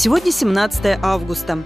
Сегодня 17 августа.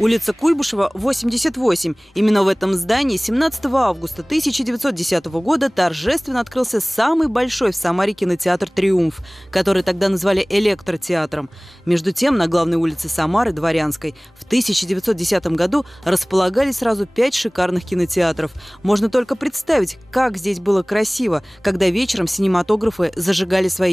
Улица Куйбышева, 88. Именно в этом здании 17 августа 1910 года торжественно открылся самый большой в Самаре кинотеатр «Триумф», который тогда назвали электротеатром. Между тем, на главной улице Самары, Дворянской, в 1910 году располагались сразу пять шикарных кинотеатров. Можно только представить, как здесь было красиво, когда вечером синематографы зажигали свои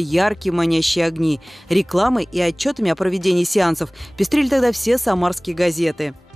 яркие манящие огни. Рекламой и отчетами о проведении сеансов пестрили тогда все самарские газеты планеты.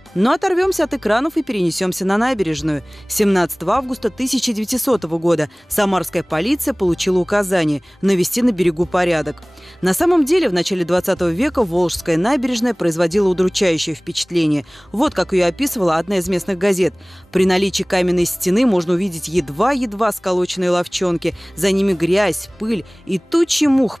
Но оторвемся от экранов и перенесемся на набережную. 17 августа 1900 года самарская полиция получила указание навести на берегу порядок. На самом деле, в начале 20 века Волжская набережная производила удручающее впечатление. Вот как ее описывала одна из местных газет. При наличии каменной стены можно увидеть едва-едва сколоченные ловчонки. За ними грязь, пыль и тучи мух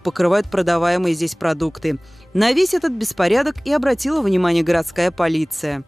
покрывают продаваемые здесь продукты. На весь этот беспорядок и обратила внимание городская полиция.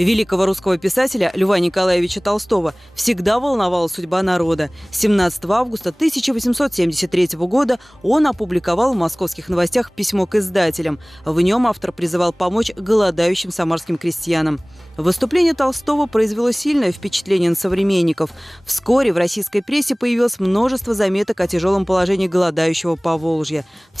Великого русского писателя Льва Николаевича Толстого всегда волновала судьба народа. 17 августа 1873 года он опубликовал в московских новостях письмо к издателям. В нем автор призывал помочь голодающим самарским крестьянам. Выступление Толстого произвело сильное впечатление на современников. Вскоре в российской прессе появилось множество заметок о тяжелом положении голодающего Поволжья. В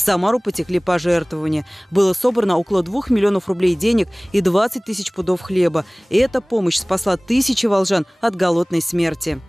Самару потекли пожертвования. Было собрано около 2 миллионов рублей денег и 20 тысяч пудов хлеба. И эта помощь спасла тысячи волжан от голодной смерти.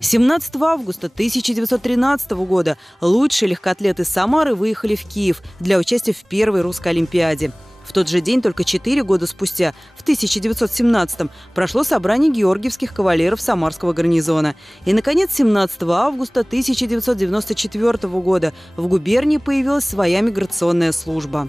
17 августа 1913 года лучшие легкоатлеты Самары выехали в Киев для участия в первой русской Олимпиаде. В тот же день, только четыре года спустя, в 1917-м, прошло собрание георгиевских кавалеров Самарского гарнизона. И, наконец, 17 августа 1994 года в губернии появилась своя миграционная служба.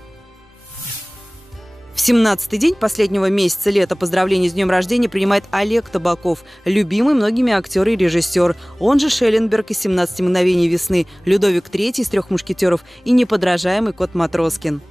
В 17-й день последнего месяца лета поздравления с днем рождения принимает Олег Табаков, любимый многими актер и режиссер. Он же Шелленберг из «17 мгновений весны», Людовик III из «Трех мушкетеров» и неподражаемый кот Матроскин.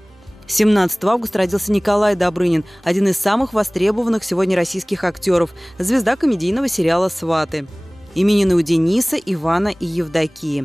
17 августа родился Николай Добрынин, один из самых востребованных сегодня российских актеров, звезда комедийного сериала «Сваты». Именины у Дениса, Ивана и Евдокии.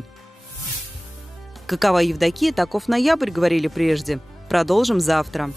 Какова Евдокия, таков ноябрь, говорили прежде. Продолжим завтра.